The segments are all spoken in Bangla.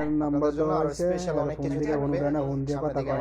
এর নাম্বার দেওয়া হয়েছে অনুপ্রেরণা কথা কয়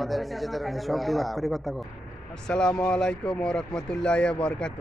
সব করে কথা কয় আসসালামু আলাইকুম ও রহমতুল্লাহ বরকাত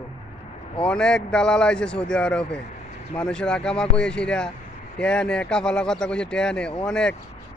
অনেক দালাল আছে সৌদি আরবে। মানুষের আকামা কইয়ে সেটা টেনে কাফালা কথা কইছে টেনে। অনেক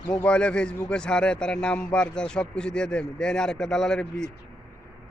মোবাইলে ফেসবুকে ছাড়ে তারা নাম্বার তারা সব কিছু দিয়ে দেবে দেন আরেকটা দালালের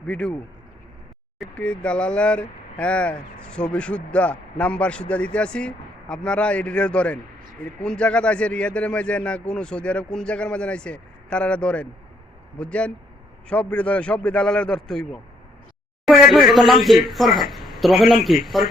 ভিডিও। একটি দালালের হ্যাঁ ছবি সুদ্ধা নাম্বার সুদ্ধা দিতে আসি। আপনারা এডিটর ধরেন। কোন জায়গাতে আছে রিয়াদের মাঝে না কোনো সৌদি আরব কোন জায়গার মাঝে আছে তারা ধরেন বুঝছেন? সব ধরেন সব দালালের ধরতে হইব। তোর নাম কি? তোর বাপের নাম কি? ফারুক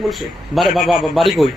বাড়ি কই?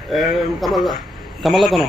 কামাল্লা। কোন?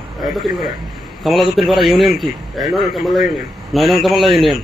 কামালা দক্ষিণ পাড়া। ইউনিয়ন কি? নয় কামাল্লা ইউনিয়ন। নয় কামালা ইউনিয়ন।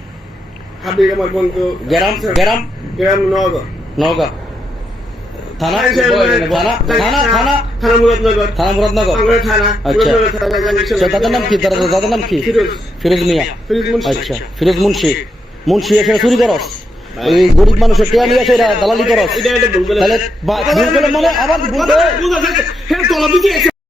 হাবিব আমার বন্ধু। গ্রাম গ্রাম? গ্রাম নওগাঁ। থানা? থানা থানা থানা থানা মুরাদনগর। থানা মুরাদনগর। থানা আচ্ছা। দাদার নাম কি? দাদা দাদার নাম কি? ফিরোজ। মিয়া। আচ্ছা ফিরোজ মুন্সি। মুন্সি এসে চুরি করস। এই গরিব মানুষের টেয়া নিয়ে আসে দালালি করস। তাহলে মানে আবার